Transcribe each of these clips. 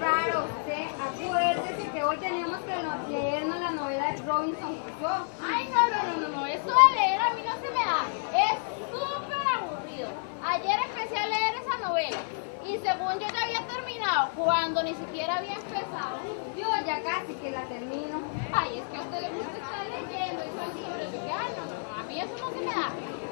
raro usted. Acuérdese que hoy teníamos que no- leernos la novela de Robinson Crusoe. Ay, no, no, no, no, no, eso de leer a mí no se me da. Es súper aburrido. Ayer empecé a leer esa novela y según yo ya había terminado, cuando ni siquiera había empezado. Yo ya casi que la termino. Ay, es que a usted le gusta estar leyendo esos libros. No, no, no, a mí eso no se me da.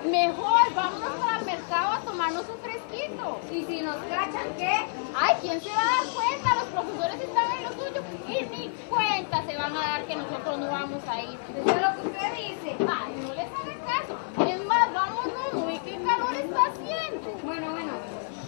Mejor vámonos para el mercado a tomarnos un fresquito. Y si nos cachan, ¿qué? Ay, ¿quién se va a dar cuenta? Los profesores están en lo suyo y ni cuenta se van a dar que nosotros no vamos a ir. Eso es lo que usted dice. Ay, no les hagan caso. Es más, vámonos, uy, qué calor está haciendo. Bueno, bueno.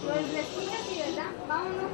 Pues respira sí, ¿verdad? Vámonos.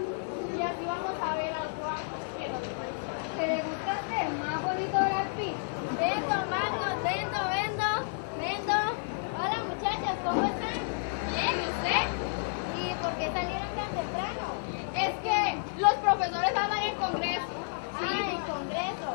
Y así vamos a ver al guapo. ¿Se le gusta hacer más bonito Brad Pitt? Vendo, mango, vendo, vendo, vendo. Hola muchachas, ¿cómo están? Bien, ¿y usted? ¿Y por qué salieron tan temprano? Es que los profesores andan en congreso. Ah, en congreso.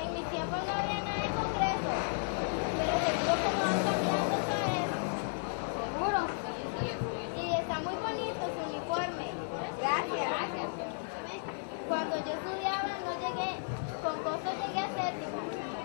En mi tiempo no había nada de congreso. Pero seguro que no van cambiando eso es. Seguro. Y está muy bonito su uniforme. Gracias. Cuando yo estudiaba no llegué, con costo llegué a séptimo,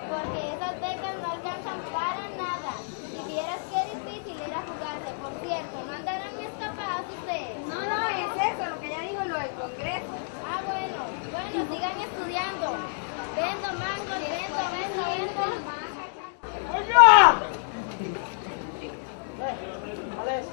porque esas becas no alcanzan para nada. Si vieras qué difícil era jugarse, por cierto, no andarán escapadas ustedes. No, no, es eso, lo que ella dijo, lo del congreso. Ah, bueno, bueno, sigan estudiando. Vendo mangos, vendo, vendo, vendo. ¡Oiga! Eh, Alex,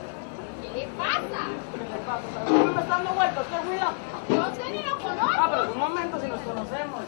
¿Qué le pasa? ¿qué le pasa? ¿Por qué me están dando vueltas? ¿Qué cuida? Yo a usted ni lo Ah, conozco. pero un momento si nos conocemos. Eh,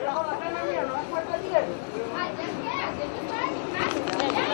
trajo la pena mía, ¿no me acuerdo ayer? Ayer qué, ayer yo estaba en mi casa.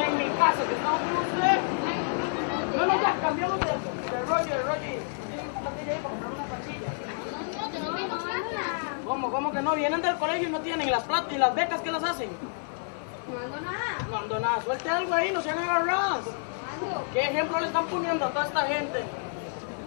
En mi casa, que estaba con usted. Ay, no, no, no, No, no, ya, cambiamos de, de Roger, Roger. Tienen una patilla ahí para comprar una patilla. no, no, yo no tengo plata. ¿Cómo, cómo que no? Vienen del colegio y no tienen. ¿Y las plata y las becas qué las hacen? No ando nada. No ando nada. Suelte algo ahí, no sean agarradas. ¿Qué ejemplo le están poniendo a toda esta gente?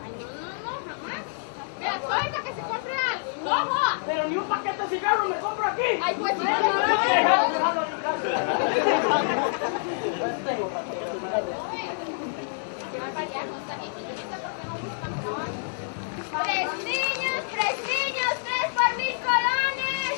Ay, no, no, no, jamás. Vea, suelta que se compre algo. No joda. Pero ni un paquete de cigarros me compro aquí. Ay, pues no, no, no. tres niños, tres por mil colones.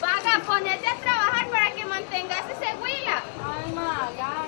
Vaga, ponete a trabajar para que mantengas ese huila. Ay, ma, ya.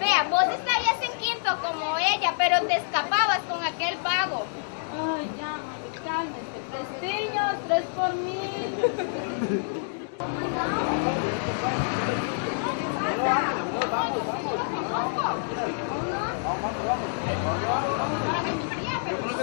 Vea, vos estarías en quinto como ella, pero te escapabas con aquel vago. Ay, ya, mami, cálmese. Tres niños, tres por mil.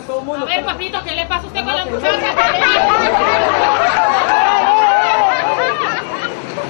A ver, papito, ¿qué le pasa a usted con la muchacha? A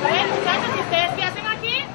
ver, muchachos, ¿y ustedes qué hacen aquí?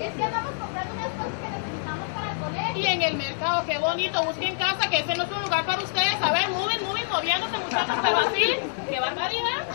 Es que andamos comprando unas cosas que necesitamos para el colegio. Y en el mercado, qué bonito. Busquen casa, que ese no es un lugar para ustedes. A ver, mueven, mueven, moviéndose, muchachos, pero así. ¡Qué barbaridad!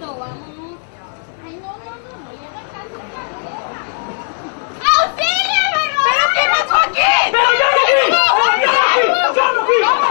Vámonos. Ay, no, no, no, no le hagas caso a la vieja. ¡Auxilio, me ¿Pero qué pasó aquí? ¡Pero yo no fui! ¡Yo no fui! ¡Yo no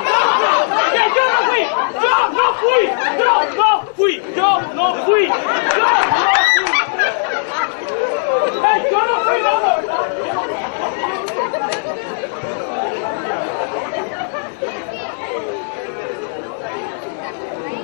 fui! ¡Yo no fui! ¡Yo no fui! ¡Yo no fui! ¡Yo no fui! ¡Ey, yo no fui! ¡No, no!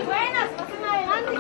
Buenas, pasen adelante.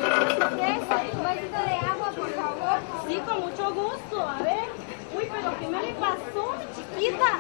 ¿Qué es eso? Un vasito de agua, por favor. Sí, con mucho gusto. A ver. Uy, pero ¿qué me le pasó, mi chiquita?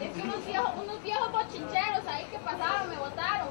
Es que unos viejos, unos viejos bochincheros ahí que pasaron me botaron.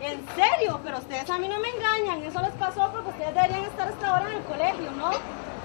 En serio, pero ustedes a mí no me engañan. Eso les pasó porque ustedes deberían estar hasta ahora en el colegio, ¿no?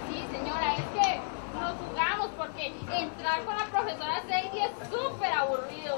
Sí, señora, es que nos jugamos porque entrar con la profesora Sadie es súper aburrido.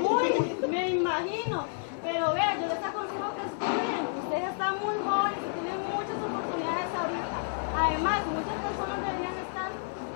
Uy, me imagino. Pero vea, yo les aconsejo que estudien. Ustedes están muy jóvenes y tienen muchas oportunidades ahorita. Además, muchas personas deberían estar,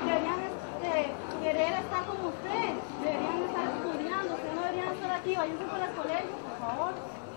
deberían este, querer estar como usted. Deberían estar estudiando. Ustedes no deberían por el colegio, por favor.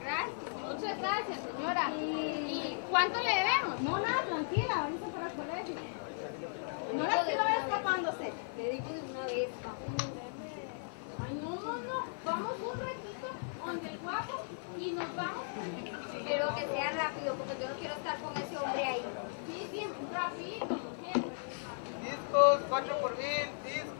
Gracias, muchas gracias, señora. ¿Y cuánto le debemos? No, nada,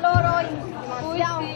calor hoy. Uy, sí,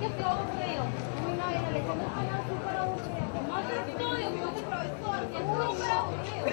que estuvo frío. Uy, no, y en el examen español súper aburrido. No te estudio, no te profesor, que es súper aburrido.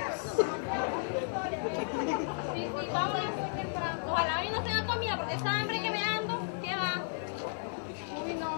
Sí, sí, vamos a ir temprano. Ojalá hoy no tenga comida, porque esa hambre que me ando, ¿qué va? Uy, no.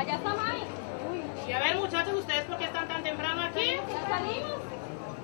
Allá está May. Uy. Y a ver, muchachos, ¿ustedes por qué están tan temprano aquí? Salimos.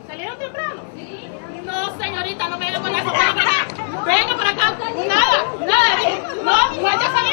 ¿Salieron temprano? Sí. No, señorita, no me venga con eso. Venga para acá. Venga para acá. Nada.